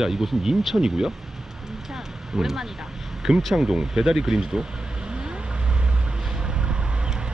자 이곳은 인천이고요 진짜 음. 오랜만이다. 금창동 배다리 그림지도 음.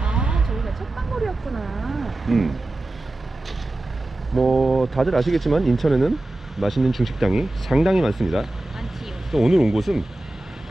아 저기가 책방거리였구나. 음. 뭐 다들 아시겠지만 인천에는 맛있는 중식당이 상당히 많습니다 많지요. 또 오늘 온 곳은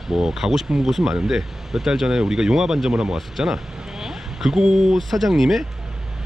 뭐 가고 싶은 곳은 많은데 몇 달 전에 우리가 용화반점을 한번 왔었잖아 네. 그곳 사장님의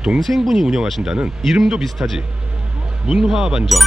동생분이 운영하신다는 이름도 비슷하지 문화반점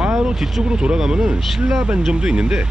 바로 뒤쪽으로 돌아가면은 신라 반점도 있는데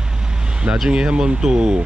나중에 한번 또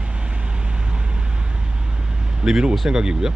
리뷰로 올 생각이고요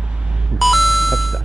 갑시다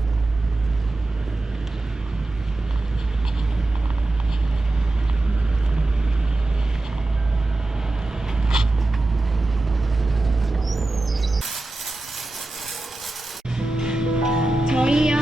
저희요.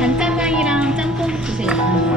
간짜장이랑 짬뽕 주세요.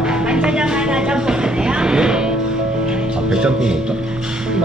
하나 짬뽕이네요. 네. 아 백짬뽕 먹을까?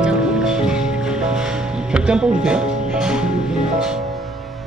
짬뽕? 백 짬뽕 주세요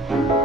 건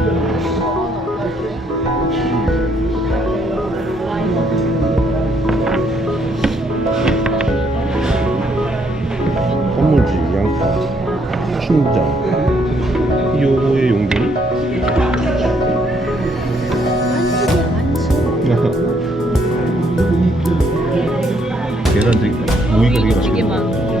계란 되게 모이가 되게 맛있고 되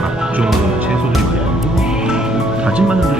각종 채소들이 많이 보이고 다진 마늘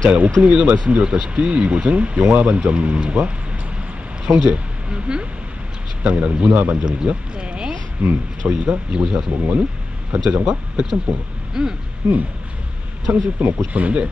자, 오프닝에도 말씀드렸다시피 이곳은 용화반점과 형제 음흠. 식당이라는 문화 반점이고요. 네. 음, 저희가 이곳에 와서 먹은 거는 간짜장과 백짬뽕. 음. 음, 탕수육도 먹고 싶었는데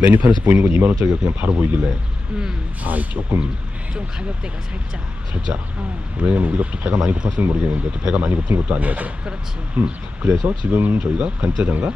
메뉴판에서 보이는 건 2만 원짜리가 그냥 바로 보이길래 음. 아, 조금 좀 가격대가 살짝. 살짝. 어. 왜냐면 우리가 또 배가 많이 고팠으면 모르겠는데 또 배가 많이 고픈 것도 아니어서. 그렇지. 음, 그래서 지금 저희가 간짜장과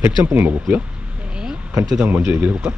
백짬뽕을 먹었고요. 네. 간짜장 먼저 얘기를 해볼까?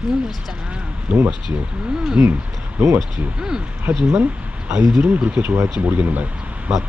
너무 맛있잖아. 너무 맛있지. 음. 음, 너무 맛있지. 음. 하지만 아이들은 그렇게 좋아할지 모르겠는 말. 맛.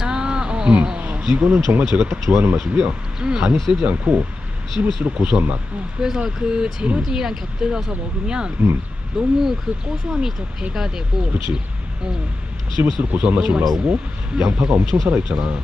아, 어. 음, 어. 이거는 정말 제가 딱 좋아하는 맛이고요. 음. 간이 세지 않고 씹을수록 고소한 맛. 어, 그래서 그 재료들이랑 곁들여서 먹으면 음, 너무 그 고소함이 더 배가 되고. 그렇지. 어. 씹을수록 고소한 맛이 너무 올라오고 음. 양파가 엄청 살아있잖아.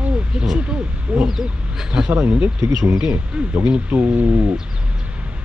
어우, 배추도, 오이도. 다 살아있는데 되게 좋은 게 음. 여기는 또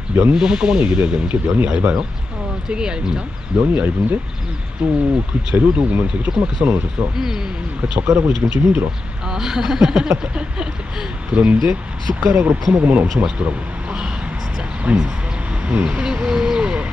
면도 한꺼번에 얘기를 해야 되는 게 면이 얇아요. 어, 되게 음, 얇죠? 면이 얇은데 음. 또 그 재료도 보면 되게 조그맣게 써놓으셨어. 음. 음. 그 젓가락으로 지금 좀 힘들어. 아. 그런데 숟가락으로 퍼먹으면 엄청 맛있더라고. 아, 진짜 음. 맛있어. 음. 그리고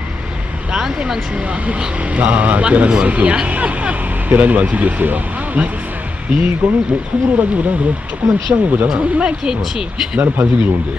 나한테만 중요한 거. 아, 계란이 완숙. 완숙이야. 계란이 완숙이었어요. 아, 이- 맛있어요. 이거는 뭐 호불호라기보다는 그냥 조그만 취향인 거잖아. 정말 개취. 나는 반숙이 좋은데.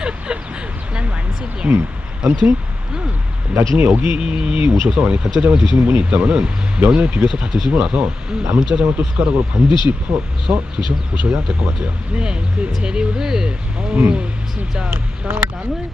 난 완숙이야. 음. 암튼 음. 나중에 여기 오셔서 만약 간짜장을 드시는 분이 있다면은 면을 비벼서 다 드시고 나서 음. 남은 짜장을 또 숟가락으로 반드시 퍼서 드셔 보셔야 될 것 같아요. 네, 그 재료를 어 음. 진짜 나 남을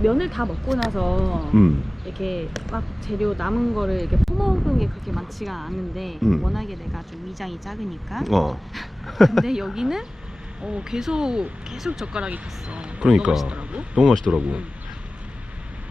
면을 다 먹고 나서 음. 이렇게 막 재료 남은 거를 이렇게 퍼먹은 게 그렇게 많지가 않은데 음. 워낙에 내가 좀 위장이 작으니까 어. 근데 여기는 어 계속 계속 젓가락이 갔어. 그러니까. 너무 맛있더라고. 너무 맛있더라고. 음.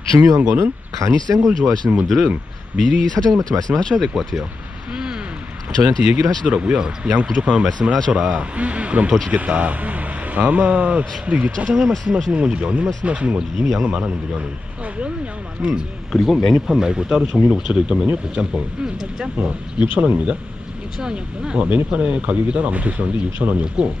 중요한 거는 간이 센 걸 좋아하시는 분들은 미리 사장님한테 말씀을 하셔야 될 것 같아요. 음. 저희한테 얘기를 하시더라고요. 양 부족하면 말씀을 하셔라. 음, 음. 그럼 더 주겠다. 음. 아마 근데 이게 짜장을 말씀하시는 건지 면을 말씀하시는 건지 이미 양은 많았는데 면을. 어 면은 양은 많았지. 음. 그리고 메뉴판 말고 따로 종이로 붙여져 있던 메뉴 백짬뽕. 음, 백짬뽕 어, 6,000원입니다. 6천 원이었구나. 어, 메뉴판에 가격이 따로 안 붙어 있었는데 6,000원이었고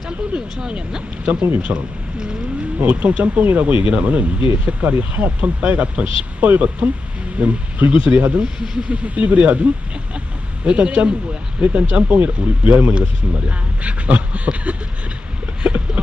짬뽕도 6천 원이었나? 짬뽕도 6,000원. 음. 보통 짬뽕이라고 얘기를 하면은 이게 색깔이 하얗던 빨갛던 시뻘겋던 음. 불그스레 하든 삘그레 하든 일단 짬? 일단 짬뽕이라 우리 외할머니가 쓰시는 말이야. 아 그렇구나. 어.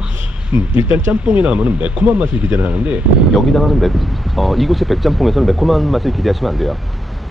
음, 일단 짬뽕이라 하면은 매콤한 맛을 기대를 하는데 여기다가는 매, 어, 이곳의 백짬뽕에서는 매콤한 맛을 기대하시면 안 돼요.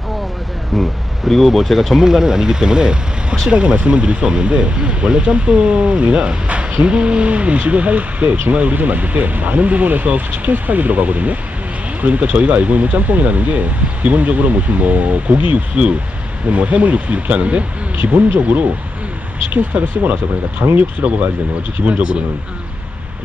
어 맞아요. 음, 그리고 뭐 제가 전문가는 아니기 때문에 확실하게 말씀을 드릴 수 없는데 음. 원래 짬뽕이나 중국 음식을 할 때 중화 요리를 만들 때 많은 부분에서 치킨 스탁이 들어가거든요. 네. 그러니까 저희가 알고 있는 짬뽕이라는 게 기본적으로 무슨 뭐 고기 육수, 뭐 해물 육수 이렇게 하는데 음, 음. 기본적으로 음. 치킨 스탁을 쓰고 나서 그러니까 닭 육수라고 봐야 되는 거지 기본적으로는 그렇지.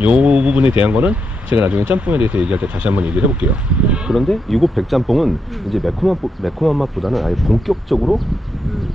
요 부분에 대한 거는 제가 나중에 짬뽕에 대해서 얘기할 때 다시 한번 얘기를 해볼게요. 어. 네. 그런데 이곳 백짬뽕은 음. 이제 매콤한 보- 매콤한 맛보다는 아예 본격적으로 음.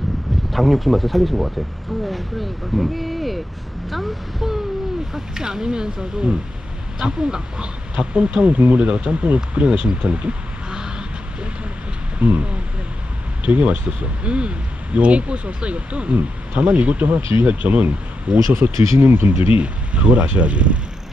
닭 육수 맛을 살리신 것 같아. 어 그러니까 음. 되게 짬뽕 같지 않으면서도 음. 짬뽕 같고. 닭곰탕 국물에다가 짬뽕을 끓여내신 듯한 느낌? 아 닭볶음탕 먹고 싶다. 음. 어 그래. 되게 맛있었어. 음. 요, 고소했어 이것도. 음, 다만 이것도 하나 주의할 점은 오셔서 드시는 분들이 그걸 아셔야지.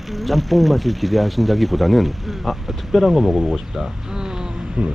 음. 짬뽕 맛을 기대하신다기보다는 음. 아 특별한 거 먹어보고 싶다. 어. 음,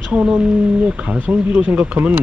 6,000원의 가성비로 생각하면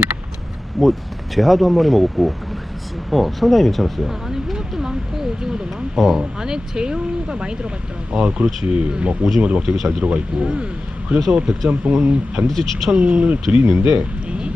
뭐 대하도 한 번에 먹었고 아, 그렇지. 어 상당히 괜찮았어요. 어, 안에 홍어도 많고 오징어도 많고 어. 안에 재료가 많이 들어가 있더라고. 아 그렇지 막 오징어도 막 되게 잘 들어가 있고 음. 그래서 백짬뽕은 반드시 추천을 드리는데 네.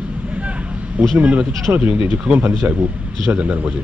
오시는 분들한테 추천을 드리는데 이제 그건 반드시 알고 드셔야 된다는 거지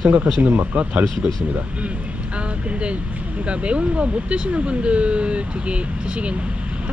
생각하시는 맛과 다를 수가 있습니다 음. 아 근데 그러니까 매운 거 못 드시는 분들 되게 드시긴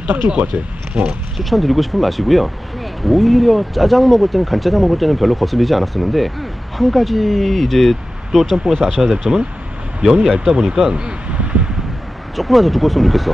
딱 좋을 것 같아 어, 추천드리고 싶은 맛이고요 네. 오히려 짜장 먹을 때는 간짜장 먹을 때는 별로 거슬리지 않았었는데 음. 한 가지 이제 또 짬뽕에서 아셔야 될 점은 면이 얇다 보니까 음. 조금만 더 두꺼웠으면 좋겠어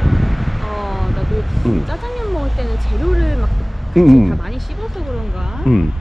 어 나도 음. 짜장면 먹을 때는 재료를 막 음, 다 음, 많이 씹어서 그런가? 음.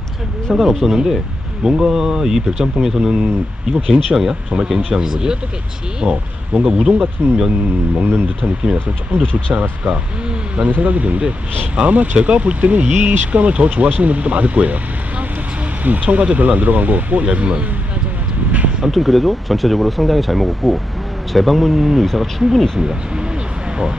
상관없었는데 음. 뭔가 이 백짬뽕에서는 이거 개인 취향이야 정말 개인 취향인 거지 이것도 개치. 어, 뭔가 우동 같은 면 먹는 듯한 느낌이 나서 조금 더 좋지 않았을까 음. 라는 생각이 드는데 아마 제가 볼 때는 이 식감을 더 좋아하시는 분들도 많을 거예요 아 그치. 음, 첨가제 별로 안 들어간 거 같고 얇은 면 음, 맞아 맞아. 아무튼 그래도 전체적으로 상당히 잘 먹었고 어, 재방문 의사가 충분히 있습니다 충분히 있어요. 어,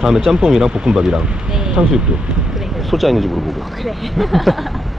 다음에 짬뽕이랑 볶음밥이랑 네. 탕수육도 그래. 소자 있는지 물어보고. 그래.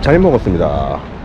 잘 먹었습니다.